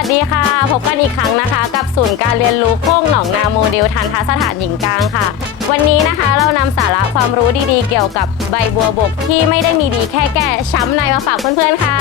วัสดีค่ะ พบกันอีกครั้งนะคะ กับศูนย์การเรียนรู้โค้งหนองนาโมเดลทันทสถานหญิงกลางค่ะ วันนี้นะคะเรานำสาระความรู้ดีๆ เกี่ยวกับใบบัวบกที่ไม่ได้มีดีแค่แก้ช้ำในมาฝากเพื่อนๆค่ะ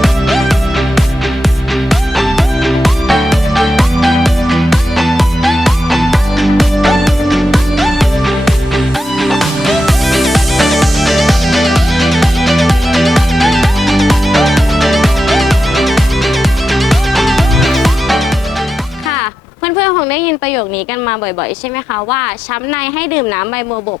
เพื่อนๆคงได้ยินประโยคนี้กันมาบ่อยๆ ใช่ไหมคะว่าช้ำในให้ดื่มน้ำใบบัวบก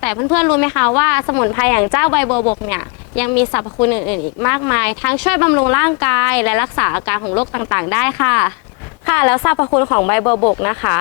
แต่เพื่อนๆรู้ไหมคะว่าสมุนไพรอย่างเจ้าใบบัวบกเนี่ยยังมีสรรพคุณอื่นๆ อีกมากมาย ทั้งช่วยบำรุงร่างกาย และรักษาอาการของโรคต่างๆ ได้ค่ะ ค่ะแล้วสรรพคุณของใบบัวบกนะคะ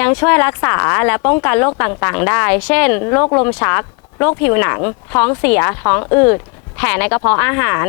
ยังช่วยรักษาและป้องกันโรคต่างๆ ได้ เช่นโรคลมชักโรคผิวหนัง ท้องเสีย ท้องอืดแผลในกระเพาะอาหาร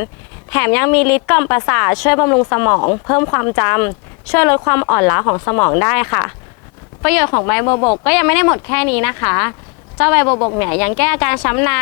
แถมยังมีฤทธิ์กล่อมประสาทช่วยบำรุงสมอง เพิ่มความจำ ช่วยลดความอ่อนล้าของสมองได้ค่ะ ประโยชน์ของใบบัวบกก็ยังไม่ได้หมดแค่นี้นะคะ เจ้าใบบัวบกเนี่ยยังแก้อาการช้ำใน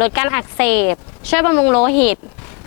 ลดการอักเสบ ช่วยบำรุงโลหิต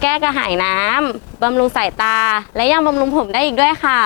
แก้กระหายน้ำบำรุงสายตา และยังบำรุงผมได้อีกด้วยค่ะ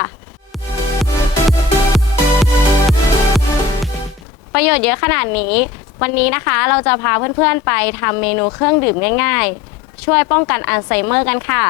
ประโยชน์เยอะขนาดนี้ วันนี้นะคะเราจะพาเพื่อนๆไปทำเมนูเครื่องดื่มง่ายๆ ช่วยป้องกันอัลไซเมอร์กันค่ะ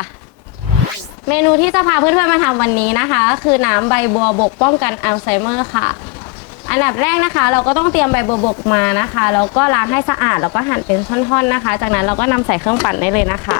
เมนูที่จะพาเพื่อนๆมาทำวันนี้นะคะ คือน้ำใบบัวบกป้องกันอัลไซเมอร์ค่ะ อันดับแรกนะคะ เราก็ต้องเตรียมใบบัวบกมานะคะแล้วก็ล้างให้สะอาดแล้วก็หั่นเป็นท่อนๆนะคะ จากนั้นเราก็นำใส่เครื่องปั่นได้เลยนะคะ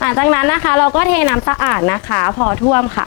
หลังจากนั้นนะคะ เราก็เทน้ำสะอาดนะคะ พอท่วมค่ะ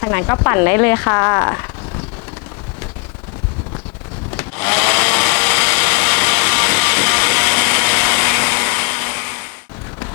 จากนั้นก็ปั่นได้เลยค่ะ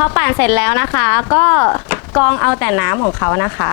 อปั่นเสร็จแล้วนะคะ ก็กรองเอาแต่น้ำของเขานะคะ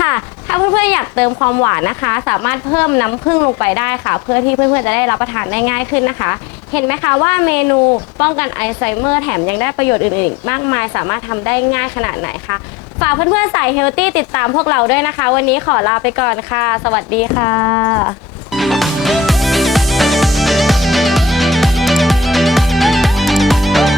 ค่ะ ถ้าเพื่อนๆอยากเติมความหวานนะคะ สามารถเพิ่มน้ำผึ้งลงไปได้ค่ะ เพื่อที่เพื่อนๆจะได้รับประทานได้ง่ายขึ้นนะคะ เห็นไหมคะว่าเมนูป้องกันอัลไซเมอร์แถมยังได้ประโยชน์อื่นๆอีกมากมาย สามารถทำได้ง่ายขนาดไหนคะฝากเพื่อนๆใส่เฮลตี้ติดตามพวกเราด้วยนะคะ วันนี้ขอลาไปก่อนค่ะ สวัสดีค่ะ